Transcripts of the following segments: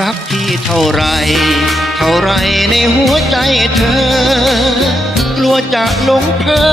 รักที่เท่าไร เท่าไรในหัวใจเธอกลัวจะหลงเพอ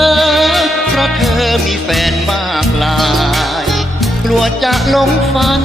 เพราะเธอมีแฟนมากลาย กลัวจะหลงฝัน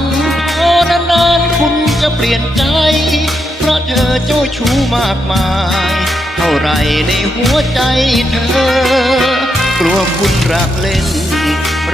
พอนานๆคุณจะเปลี่ยนใจ เพราะเธอเจ้าชู้มากมาย เท่าไรในหัวใจเธอกลัวคุณรักเล่น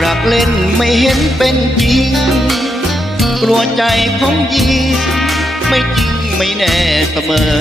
รักเล่นไม่เห็นเป็นจริงกลัวใจผมยิง ไม่แน่เสมอ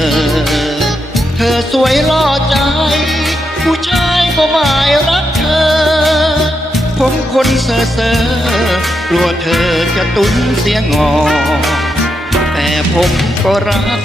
เธอสวยล่อใจ ผู้ชายก็หมายรักเธอ ผมคนเซ่อเซ่อกลัวเธอจะตุ้นเสียงอ แต่ผมก็รัก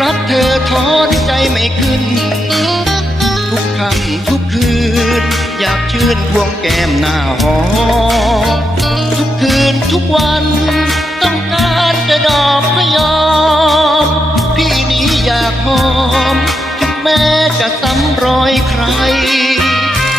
รักเธอทอนใจไม่ขึ้น ทุกคำทุกคืน อยากชื่นพวงแก้มหน้าหอมทุกคืนทุกวัน อยากหอมถึงแม้จะซ้ำรอยใคร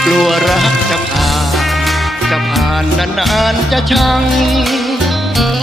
กลัวรักจะผ่าน จะผ่านนานๆจะชัง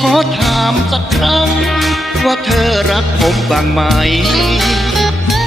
ขอถามสักครั้ง ว่าเธอรักผมบ้างไหม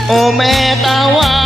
โอ้แม่ตาหวา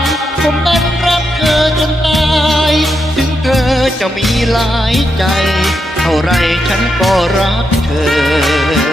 น ผมนั้นรักเธอจนตาย ถึงเธอจะมีหลายใจ เท่าไรฉันก็รักเธอ